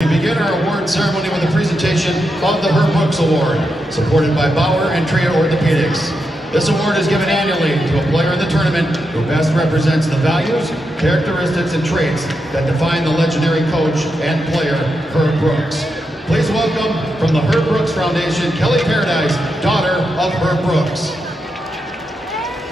We begin our award ceremony with a presentation of the Herb Brooks Award, supported by Bauer and Tria Orthopedics. This award is given annually to a player in the tournament who best represents the values, characteristics, and traits that define the legendary coach and player Herb Brooks. Please welcome from the Herb Brooks Foundation, Kelly Paradise, daughter of Herb Brooks.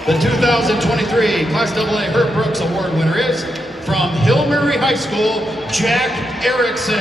The 2023 Class AA Herb Brooks Award winner is from Hill High School, Jack Erickson.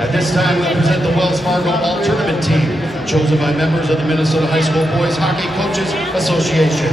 At this time, we'll present the Wells Fargo All Tournament team, chosen by members of the Minnesota High School Boys Hockey Coaches Association.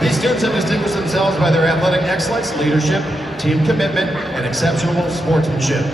These students have distinguished themselves by their athletic excellence, leadership, team commitment, and exceptional sportsmanship.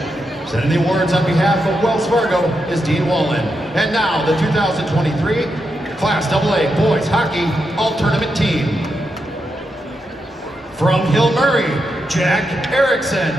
Presenting the awards on behalf of Wells Fargo is Dean Wallen. And now, the 2023 Class AA Boys Hockey All Tournament team. From Hill Murray, Jack Erickson.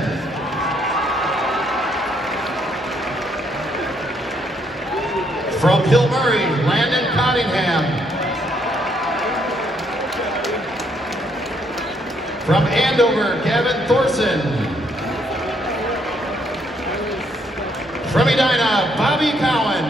From Hill Murray, Landon Cottingham. From Andover, Gavin Thorson. From Edina, Bobby Cowan.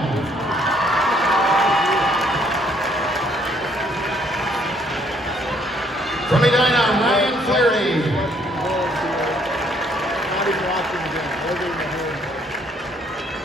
From Edina, Ryan Flaherty.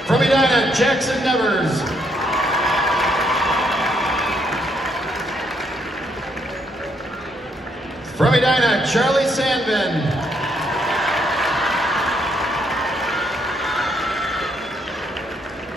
From Edina, Jackson Nevers. From Edina, Charlie Sandvin.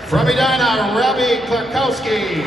From Edina, Robbie Klarkowski.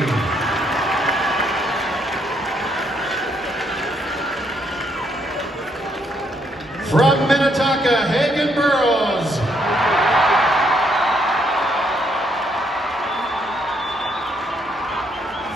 From Minnetonka, Hagen Burrows.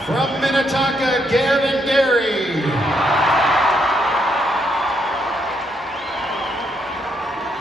From Minnetonka, Gavin Gary.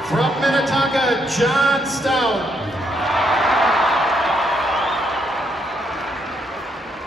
From Minnetonka, John Stout.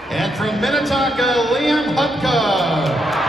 And from Minnetonka, Liam Hupka.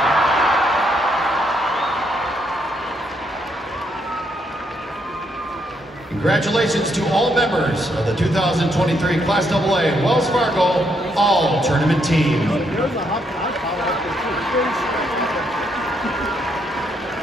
Congratulations to all members of the 2023 Class AA Wells Fargo All Tournament Team.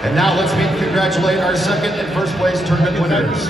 And now let's meet and congratulate our second and first place tournament winners.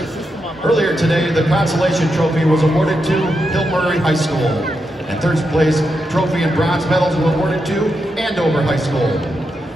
Earlier today, the consolation trophy was awarded to Hill Murray High School. And third place trophy and bronze medals were awarded to Andover High School.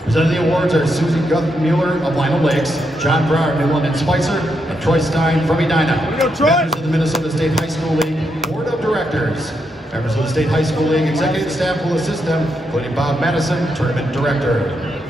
Presenting the awards are Susie Guth Mueller of Lino Lakes, John Brower, of New London-Spicer, and Troy Stein from Edina. go, Troy! Members of the Minnesota State High School League Board of Directors. Members of the State High School League executive staff will assist them, including Bob Madison, Tournament Director.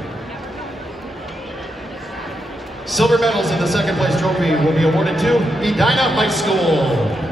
Silver medals in the second place trophy will be awarded to Edina High School.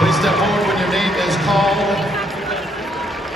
Please step forward when your name is called.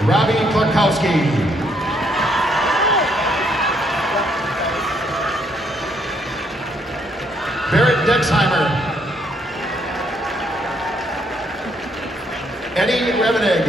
Robbie Klarkowski. Barrett Dexheimer. Eddie Revenig.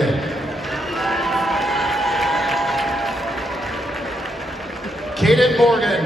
Kaden Morgan.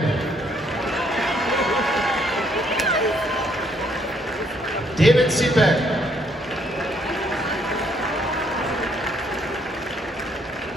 David Sepek.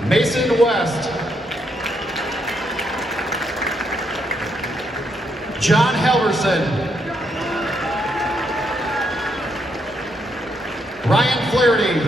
Mason West. John Halverson. Ryan Flaherty.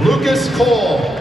Lucas Cole.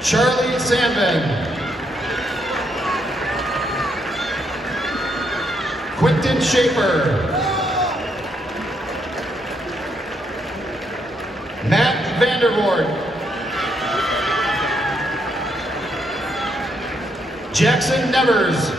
Charlie Sandman. Quentin Schaefer. Matt Vandervoort. Jackson Nevers.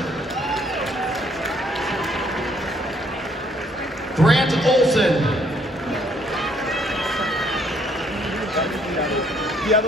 Grant Olson.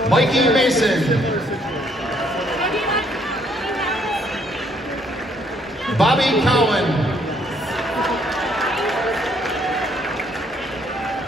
Mikey Mason. Bobby Cowan.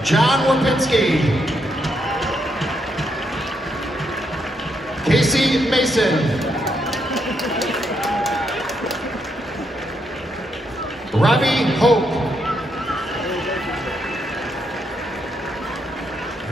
John Wapinski. Casey Mason. Robbie Hope.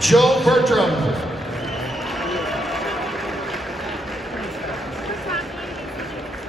Joe Bertram.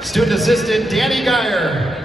Student Assistant Danny Geyer.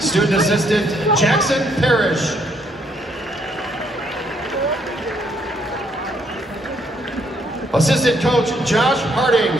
Student Assistant Jackson Parrish. Assistant Coach Josh Harding.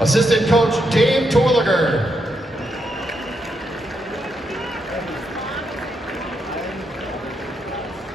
Assistant Coach Dave Torliger.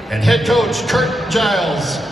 And head coach Curt Giles.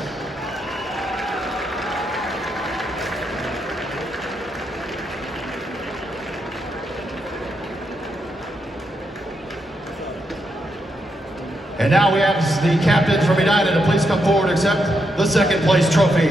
And now we have the captains from Edina to please come forward and accept the second place trophy.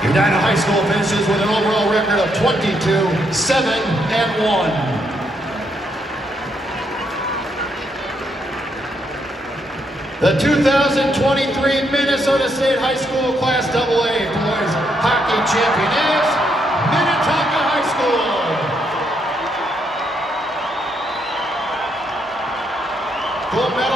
Edina High School finishes with an overall record of 22, 7, and 1. The 2023 Minnesota State High School Class AA Boys Hockey Champion is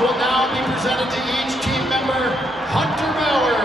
will now be presented to each team member. Hunter Bauer.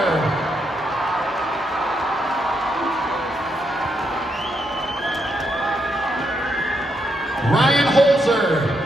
Ryan Holzer.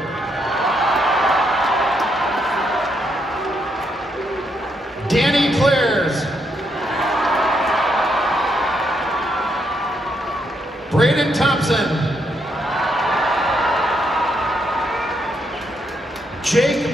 Danny Clares. Braden Thompson.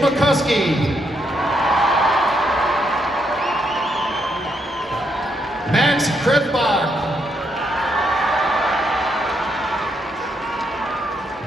McCuskey. Max Krebbach.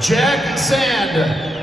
Jack Sand.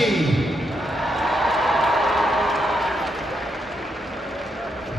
Lunsky.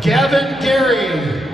Gavin Gary.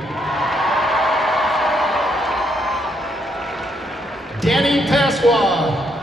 Danny Pasqua.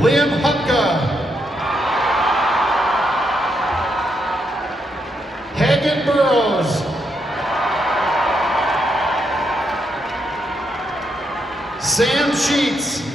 Liam Hupka. Hagen Burrows. Sam Sheets.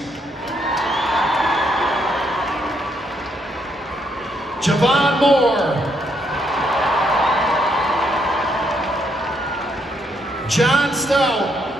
John Stout.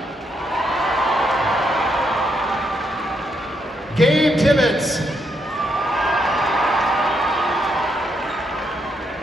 Gabe Tibbetts.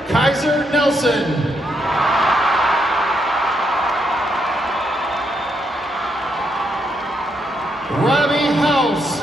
Kaiser Nelson. Robbie House.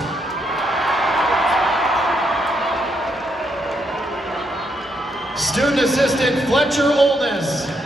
Student Assistant Fletcher Oldness.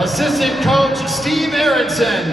Assistant Coach Steve Aronson.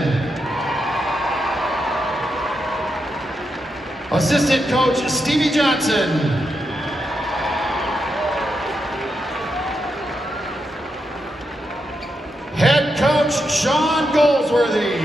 Assistant Coach Stevie Johnson. Head Coach Sean Goldsworthy.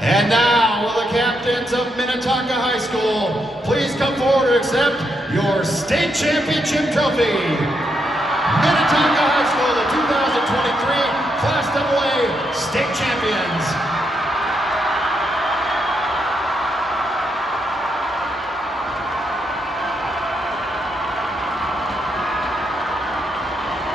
And now, will the captains of Minnetonka High School please come forward to accept your state championship trophy. Minnetonka High School, the 2023 Class AA state champions.